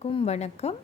க்கும் வணக்கம்.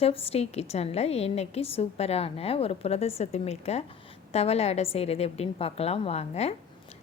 செஃப் ஸ்ரீ கிச்சனில் இன்றைக்கி சூப்பரான ஒரு புரதசத்து மிக்க தவளை அடை செய்கிறது எப்படின்னு பார்க்கலாம் வாங்க.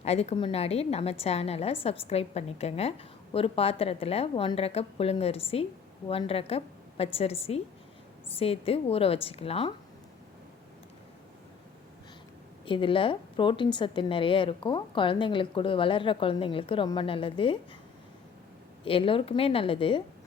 அதுக்கு முன்னாடி நம்ம சேனலை சப்ஸ்கிரைப் பண்ணிக்கோங்க. ஒரு பாத்திரத்தில் ஒன்றரை கப் புழுங்கரிசி ஒன்றரை கப் பச்சரிசி சேர்த்து ஊற வச்சுக்கலாம். இதில் ப்ரோட்டீன் சத்து நிறைய இருக்கும். குழந்தைங்களுக்கு கொடு வளர்கிற குழந்தைங்களுக்கு ரொம்ப நல்லது. எல்லோருக்குமே நல்லது.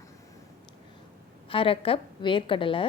அரை கப் வேர்க்கடலை.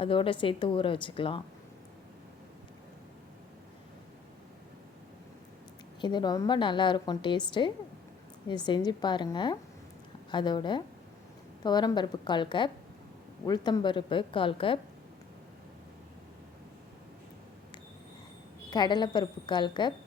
அதோடு சேர்த்து ஊற வச்சுக்கலாம். இது ரொம்ப நல்லாயிருக்கும் டேஸ்ட்டு இது செஞ்சு பாருங்கள் அதோட துவரம்பருப்பு கால் கப் உளுத்தம்பருப்பு கால் கப் கடலைப்பருப்பு கால் கப்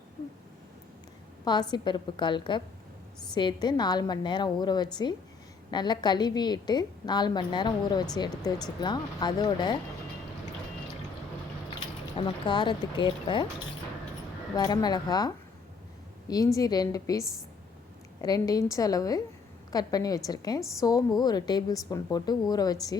பாசிப்பருப்பு கால் கப் சேர்த்து நாலு மணி நேரம் ஊற வச்சு நல்லா கழுவிட்டு நாலு மணி நேரம் ஊற வச்சு எடுத்து வச்சுக்கலாம். அதோட நம்ம காரத்துக்கு ஏற்ப வரமிளகா இஞ்சி ரெண்டு பீஸ் ரெண்டு இன்ச் அளவு கட் பண்ணி வச்சுருக்கேன். சோம்பு ஒரு டேபிள் ஸ்பூன் போட்டு ஊற வச்சு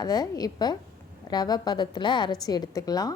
அதை இப்போ ரவை பதத்தில் அரைச்சி எடுத்துக்கலாம்.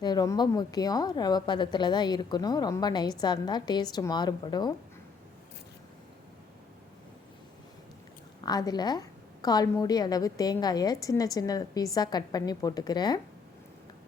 இது ரொம்ப முக்கியம். ரவை பதத்தில் தான் இருக்கணும். ரொம்ப நைஸாக இருந்தால் டேஸ்ட்டு மாறுபடும். அதில் கால் மூடி அளவு தேங்காயை சின்ன சின்ன பீஸாக கட் பண்ணி போட்டுக்கிறேன்.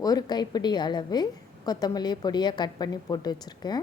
ஒரு கைப்பிடி அளவு கொத்தமல்லி பொடியாக கட் பண்ணி போட்டு வச்சுருக்கேன்.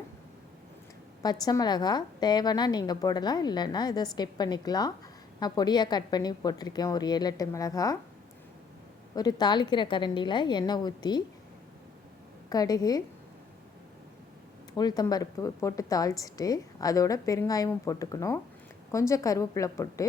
பச்சை மிளகா தேவைன்னா நீங்கள் போடலாம் இல்லைன்னா இதை ஸ்கிப் பண்ணிக்கலாம். நான் பொடியாக கட் பண்ணி போட்டிருக்கேன் ஒரு ஏழு எட்டு மிளகா. ஒரு தாளிக்கிற கரண்டியில் எண்ணெய் ஊற்றி கடுகு உளுத்தம்பருப்பு போட்டு தாளிச்சிட்டு அதோட பெருங்காயமும் போட்டுக்கணும். கொஞ்சம் கருவேப்பிலை போட்டு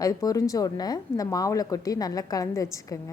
அது பொரிஞ்ச உடனே இந்த மாவில் கொட்டி நல்லா கலந்து வச்சுக்கோங்க.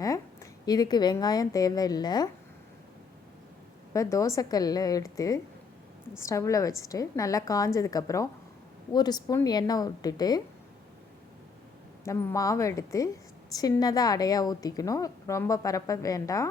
இதுக்கு வெங்காயம் தேவையில்லை. இப்போ தோசைக்கல் எடுத்து ஸ்டவ்வில் வச்சுட்டு நல்லா காஞ்சதுக்கப்புறம் ஒரு ஸ்பூன் எண்ணெய் விட்டுட்டு நம்ம மாவை எடுத்து சின்னதாக அடையாக ஊற்றிக்கணும் ரொம்ப பரப்ப வேண்டாம்.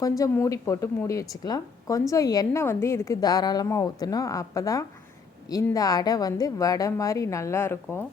கொஞ்சம் மூடி போட்டு மூடி வச்சுக்கலாம். கொஞ்சம் எண்ணெய் வந்து இதுக்கு தாராளமாக ஊற்றணும் அப்போ தான் இந்த அடை வந்து வடை மாதிரி நல்லாயிருக்கும்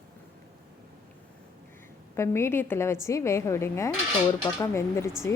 இப்போ மீடியத்தில் வச்சு வேக விடுங்க. இப்போ ஒரு பக்கம் வெந்துருச்சு.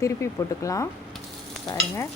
திருப்பி போட்டுக்கலாம். பாருங்கள்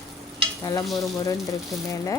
நல்லா முறு முருன்னு இருக்கு மேலே.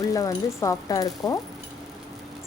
உள்ளே வந்து சாஃப்டாக இருக்கும்.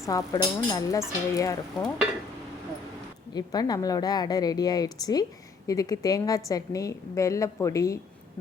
சாப்பிடவும் நல்ல சுவையாக இருக்கும். இப்போ நம்மளோட அடை ரெடி ஆயிடுச்சு. இதுக்கு தேங்காய் சட்னி வெள்ளைப்பொடி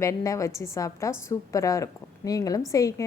வெண்ணெய் வச்சு சாப்பிட்டா சூப்பராக இருக்கும். நீங்களும் செய்யுங்க.